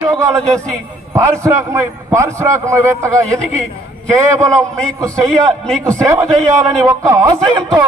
ఉద్యోగాలు చేసి పారిశ్రామిక పారిశ్రామికవేత్తగా ఎదిగి కేవలం మీకు చెయ్య మీకు సేవ చేయాలని ఒక్క ఆశయంతో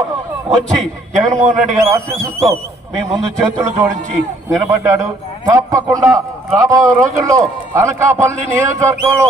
వచ్చి జగన్మోహన్ రెడ్డి గారు ఆశీస్సుతో మీ ముందు చేతులు జోడించి నిలబడ్డాడు. తప్పకుండా రాబోయే రోజుల్లో అనకాపల్లి నియోజకవర్గంలో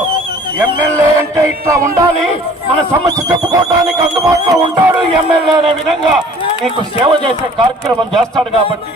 ఎమ్మెల్యే అంటే ఇట్లా ఉండాలి. మన సమస్య చెప్పుకోవడానికి అందుబాటులో ఉంటాడు ఎమ్మెల్యే అనే విధంగా మీకు సేవ చేసే కార్యక్రమం చేస్తాడు కాబట్టి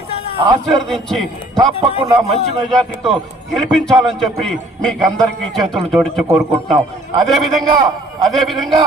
ఆశీర్వదించి తప్పకుండా మంచి మెజార్టీతో గెలిపించాలని చెప్పి మీకు అందరికీ చేతులు జోడించి కోరుకుంటున్నాం. అదే విధంగా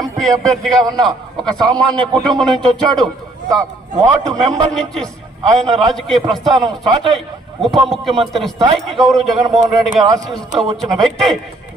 ఎంపీ అభ్యర్థిగా ఉన్న ఒక సామాన్య కుటుంబం నుంచి వచ్చాడు. వార్డు మెంబర్ నుంచి ఆయన రాజకీయ ప్రస్థానం స్టార్ట్ అయి ఉప ముఖ్యమంత్రి స్థాయికి గౌరవ జగన్మోహన్ రెడ్డి గారు ఆశీస్సుతో వచ్చిన వ్యక్తి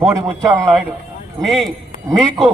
బోడి ముత్యాల నాయుడు. మీ మీకు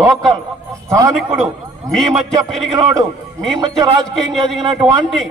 లోకల్ స్థానికుడు మీ మధ్య పెరిగినోడు మీ మధ్య రాజకీయంగా ఎదిగినటువంటి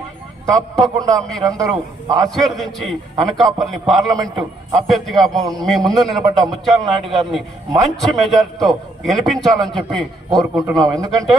తప్పకుండా మీరందరూ ఆశీర్వదించి అనకాపల్లి పార్లమెంటు అభ్యర్థిగా మీ ముందు నిలబడ్డ ముత్యాల నాయుడు గారిని మంచి మెజారిటీతో గెలిపించాలని చెప్పి కోరుకుంటున్నాం. ఎందుకంటే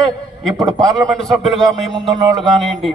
ఇప్పుడు పార్లమెంటు సభ్యులుగా మీ ముందున్న వాళ్ళు కానివ్వండి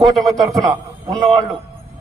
కూటమి తరఫున ఉన్నవాళ్ళు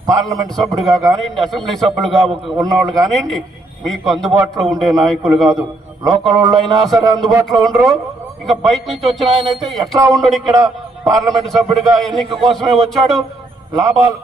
పార్లమెంట్ సభ్యుడిగా కానివ్వండి అసెంబ్లీ సభ్యులుగా ఉన్నవాళ్ళు కానివ్వండి మీకు అందుబాటులో ఉండే నాయకులు కాదు. లోకల్ వాళ్ళు అయినా సరే అందుబాటులో ఉండరు. ఇంకా బయట నుంచి వచ్చిన ఆయన అయితే ఎట్లా ఉండడు ఇక్కడ? పార్లమెంట్ సభ్యుడిగా ఎన్నిక కోసమే వచ్చాడు. లాభాలు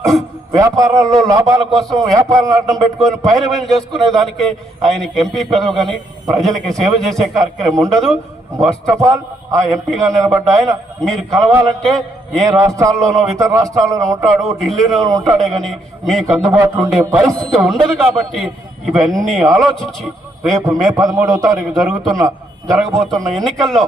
వ్యాపారాల్లో లాభాల కోసం వ్యాపారాలు అడ్డం పెట్టుకొని పైరవీలు చేసుకునే దానికి ఆయనకి ఎంపీ పదవి కానీ ప్రజలకి సేవ చేసే కార్యక్రమం ఉండదు. ఫస్ట్ ఆఫ్ ఆల్ ఆ ఎంపీగా నిలబడ్డ ఆయన. మీరు కలవాలంటే ఏ రాష్ట్రాల్లోనో ఇతర రాష్ట్రాల్లోనో ఉంటాడు ఢిల్లీలోనూ ఉంటాడే కానీ మీకు అందుబాటులో ఉండే పరిస్థితి ఉండదు కాబట్టి ఇవన్నీ ఆలోచించి రేపు మే పదమూడవ తారీఖు జరుగుతున్న జరగబోతున్న ఎన్నికల్లో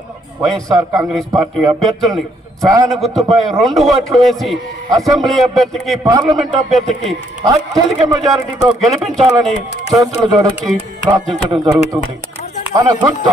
వైఎస్ఆర్ కాంగ్రెస్ పార్టీ అభ్యర్థుల్ని ఫ్యాన్ గుర్తుపై రెండు ఓట్లు వేసి అసెంబ్లీ అభ్యర్థికి పార్లమెంట్ అభ్యర్థికి అత్యధిక మెజారిటీతో గెలిపించాలని చేతులు జోడించి ప్రార్థించడం జరుగుతుంది. మన గుర్తు!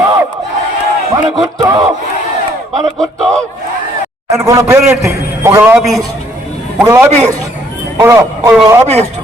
మన గుర్తు! మన గుర్తు! అనుకున్న పేరేంటి? ఒక లాబీయిస్ట్. ఒక లాబీయిస్ట్. ఒక ఒక లాబీయిస్ట్.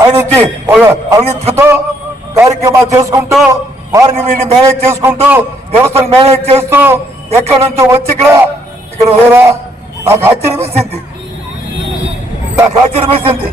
ఆయన ఒక అవినీతితో కార్యక్రమాలు చేసుకుంటూ వారిని వీరిని మేనేజ్ చేసుకుంటూ వ్యవస్థను మేనేజ్ చేస్తూ ఎక్కడి నుంచో వచ్చి ఇక్కడ ఇక్కడ లేరా నాకు ఆశ్చర్యం వేసింది నాకు ఆశ్చర్యం వేసింది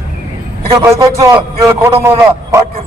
ఇక్కడ ప్రతిపక్షం వీళ్ళ ఉన్న పార్టీ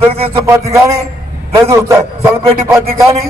తెలుగుదేశం పార్టీ కానీ లేదు సెలబ్రిటీ పార్టీ కానీ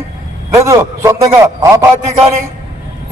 లేదు సొంతంగా ఆ పార్టీ కానీ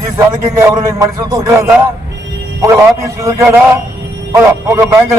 ఈ స్థానికంగా ఎవరు నీకు మనుషులతో దొరికలేదా ఒక ఆఫీస్ దొరికాడా? ఒక ఒక బ్యాంక్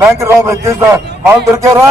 బ్యాంక్ చేసిన వాళ్ళు దొరికారా?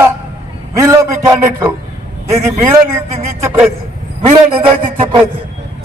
మీలో మీ క్యాండిడేట్లు. ఇది మీరే నీతి నీతి చెప్పేది. మీరే నిజాయితీ చెప్పేది.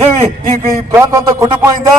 ఏమి? ఈ ఈ ప్రాంతం అంతా కొట్టిపోయిందా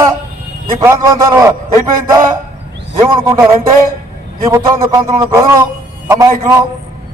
ఈ ప్రాంతం అంతా అయిపోయిందా? ఏమనుకుంటారంటే ఈ ఉత్తరాంధ్ర ప్రాంతంలో ఉన్న ప్రజలు అమాయకులు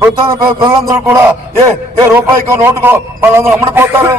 ఉత్తరాంధ్ర ప్రజలందరూ కూడా ఏ ఏ రూపాయికో నోటుకో వాళ్ళందరూ అమ్ముడిపోతారు.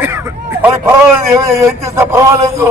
మరి పర్వాలేదు ఏం చేసినా పర్వాలేదు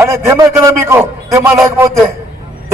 అనే ధీమా కదా మీకు. ధీమా లేకపోతే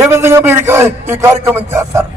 ఏ విధంగా మీరు ఈ కార్యక్రమం చేస్తారు?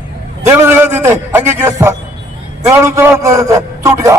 ఏ విధంగా దీన్ని అంగీకరిస్తారు? నేను అడుగుతున్నాను చూటుగా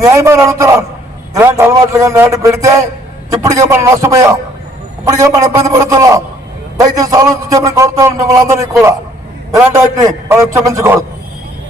న్యాయమని అడుగుతున్నాను. ఇలాంటి అలవాట్లు కానీ నాటి పెడితే ఇప్పటికే మనం నష్టపోయాం. ఇప్పటికే మనం ఇబ్బంది పడుతున్నాం. దయచేసి ఆలోచించమని కోరుతున్నాను మిమ్మల్ని అందరినీ కూడా. ఇలాంటి వాటిని మనం క్షమించకూడదు.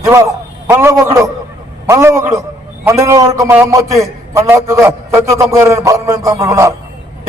ఇవాళ మనలో ఒకడు మనలో ఒకడు మండలం వరకు మన అమ్మ వచ్చి మన డాక్టర్ సత్యతమ్మ గారు పార్లమెంట్ మెంబర్ ఉన్నారు.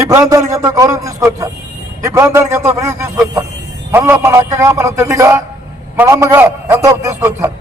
ఈ ప్రాంతానికి ఎంతో గౌరవం తీసుకొచ్చారు. ఈ ప్రాంతానికి ఎంతో విలువ తీసుకొచ్చారు. మనలో మన అక్కగా మన తల్లిగా మన అమ్మగా ఎంతో తీసుకొచ్చారు.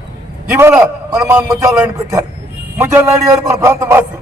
ఇవాళ మన మన ముత్యాల నాయుడు పెట్టారు. ముత్యాల నాయుడు గారు మన ప్రాంతం వాసి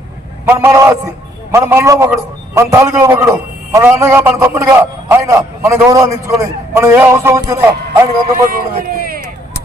మన మనవాసి మన మనలో ఒకడు. మన తాలూకులో ఒకడు మన అన్నగా మన తమ్ముడుగా ఆయన మన గౌరవాన్ని ఇచ్చుకొని మనం ఏ అవసరం వచ్చినా ఆయనకు అందుబాటులో ఉన్న వ్యక్తి.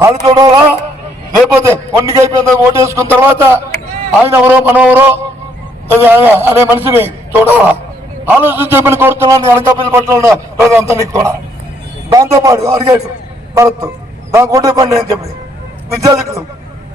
వాళ్ళు చూడాలా? లేకపోతే ఒంటికి అయిపోయిన ఓటు వేసుకున్న తర్వాత ఆయన ఎవరో మనం ఎవరో ఆయన అనే మనిషిని చూడాలా? ఆలోచించమని కోరుతున్నాను అనకాపల్లి పట్ల ఉన్న నీకు కూడా. దాంతోపాటు అడిగాడు భరత్ నాకు ఓటే పండి అని చెప్పి. విద్యార్థికుడు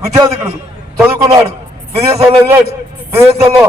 విద్యార్థికుడు చదువుకున్నాడు విదేశాల్లో వెళ్ళాడు విదేశాల్లో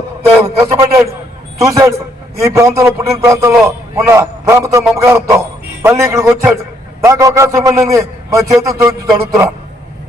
కష్టపడ్డాడు. చూశాడు. ఈ ప్రాంతంలో పుట్టిన ప్రాంతంలో ఉన్న ప్రేమతో మమకారంతో మళ్ళీ ఇక్కడికి వచ్చాడు. నాకు అవకాశం ఇవ్వండి మన చేతులతో అడుగుతున్నాను.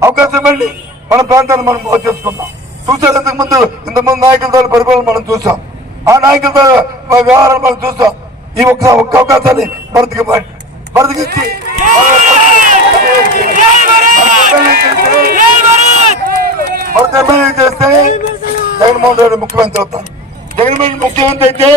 అవకాశం ఇవ్వండి మన ప్రాంతాన్ని మనం బాగు చేసుకుందాం. చూసాడు ఇంతకు ముందు నాయకుల నాయకులతో పరిపాలన మనం చూసాం ఆ నాయకులతో వ్యవహారం మనం చూసాం ఈ ఒక్క ఒక్క అవకాశాన్ని బ్రతికివ్వండి బ్రతికిచ్చి మరొక ఎమ్మెల్యే చేస్తే జగన్మోహన్ రెడ్డి ముఖ్యమంత్రి అవుతాను జగన్మోహన్ ముఖ్యం ఏంటంటే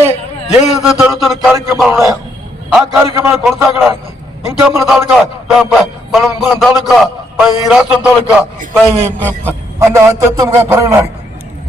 ఏదైతే జరుగుతున్న కార్యక్రమాలు ఉన్నాయో ఆ కార్యక్రమాలు కొనసాగడానికి ఇంకా మన తాలూకా మనం మన తాలూకా ఈ రాష్ట్రం తాలూకా అంటే అత్యుత్తమంగా పెరగడానికి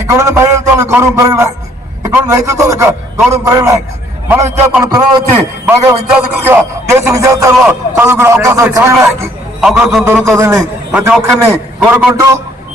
ఇక్కడ ఉన్న మహిళల తాలూకా గౌరవం పెరగడానికి ఇక్కడ ఉన్న రైతుల తాలూకా గౌరవం పెరగడానికి మన విద్యా మన పిల్లలు వచ్చి బాగా విద్యార్థులుగా దేశ విద్యార్థుల్లో చదువుకునే అవకాశాలు కలగడానికి అవకాశం దొరుకుతుందని ప్రతి ఒక్కరిని కోరుకుంటూ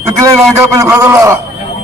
విద్యులైన అనకాపల్లి ప్రజలారా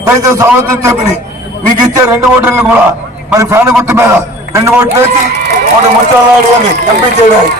దయచేసి ఆలోచన చెప్పి మీకు ఇచ్చే రెండు ఓట్లను కూడా మరి ఫ్యాన్ గుర్తు మీద రెండు ఓట్లు వేసి ఒకటి ముసలాడు అని ఎంపీ చేయడానికి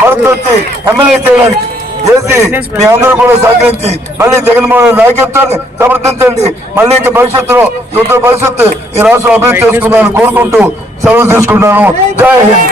మరొకటి వచ్చి ఎమ్మెల్యే చేయడానికి చేసి మీ అందరూ కూడా సహకరించి మళ్ళీ జగన్మోహన్ రెడ్డి నాయకత్వాన్ని సమర్థించండి. మళ్ళీ ఇంకా భవిష్యత్తులో యుద్ధ భవిష్యత్తు ఈ రాష్ట్రం అభివృద్ధి చేసుకున్నాను కోరుకుంటూ సెలవు తీసుకుంటాను జై హింద్.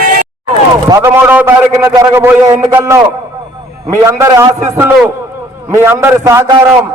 పదమూడవ తారీఖున జరగబోయే ఎన్నికల్లో మీ అందరి ఆశీస్సులు మీ అందరి సహకారం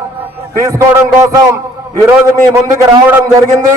తీసుకోవడం కోసం ఈరోజు మీ ముందుకు రావడం జరిగింది.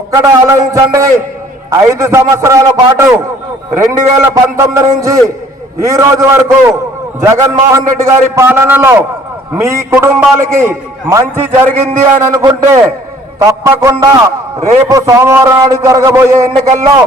ఒక్కడ ఆలోచించండి. ఐదు సంవత్సరాల పాటు రెండు వేల పంతొమ్మిది నుంచి ఈ రోజు వరకు జగన్మోహన్ రెడ్డి గారి పాలనలో మీ కుటుంబాలకి మంచి జరిగింది అని అనుకుంటే తప్పకుండా రేపు సోమవారం నాడు జరగబోయే ఎన్నికల్లో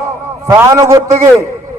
ఫ్యాను గుర్తుకి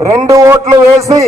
రెండు ఓట్లు వేసి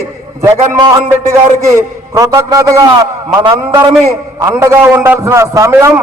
జగన్మోహన్ రెడ్డి గారికి కృతజ్ఞతగా మనందరమి అండగా ఉండాల్సిన సమయం.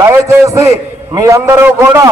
దయచేసి మీ అందరూ కూడా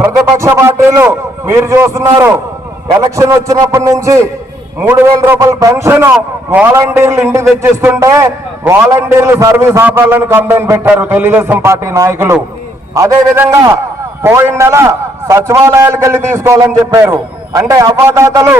ప్రతిపక్ష పార్టీలు మీరు చూస్తున్నారు. ఎలక్షన్ వచ్చినప్పటి నుంచి మూడు వేల రూపాయల పెన్షన్ వాలంటీర్లు ఇంటికి తెచ్చిస్తుంటే వాలంటీర్లు సర్వీస్ ఆపాలని కంప్లైంట్ పెట్టారు తెలుగుదేశం పార్టీ నాయకులు. అదే విధంగా పోయిన నెల సచివాలయాలకు వెళ్ళి తీసుకోవాలని చెప్పారు. అంటే అవ్వాదాతలు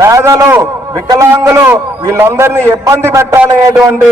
పేదలు వికలాంగులు వీళ్ళందరినీ ఇబ్బంది పెట్టాలనేటువంటి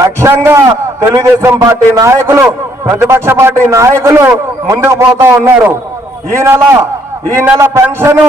లక్ష్యంగా తెలుగుదేశం పార్టీ నాయకులు ప్రతిపక్ష పార్టీ నాయకులు ముందుకు పోతా ఉన్నారు. ఈ నెల ఈ నెల పెన్షన్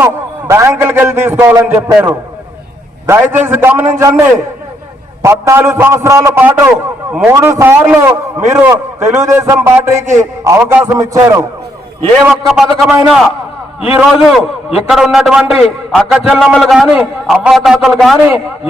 బ్యాంకులకు వెళ్ళి తీసుకోవాలని చెప్పారు. దయచేసి గమనించండి పద్నాలుగు సంవత్సరాల పాటు మూడు సార్లు మీరు తెలుగుదేశం పార్టీకి అవకాశం ఇచ్చారు. ఏ ఒక్క పథకమైనా ఈ రోజు ఇక్కడ ఉన్నటువంటి అక్క చెల్లమ్మలు గాని అవ్వాతాతలు గాని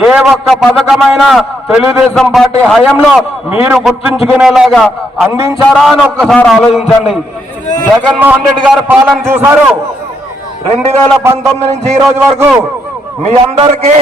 ఏ ఒక్క పథకమైనా తెలుగుదేశం పార్టీ హయాంలో మీరు గుర్తుంచుకునేలాగా అందించారా అని ఒక్కసారి ఆలోచించండి. జగన్మోహన్ రెడ్డి గారు పాలన చూశారు. రెండు వేల పంతొమ్మిది నుంచి ఈ రోజు వరకు మీ అందరికీ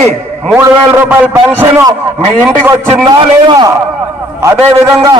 మూడు వేల రూపాయల పెన్షన్ మీ ఇంటికి వచ్చిందా లేదా? అదే విధంగా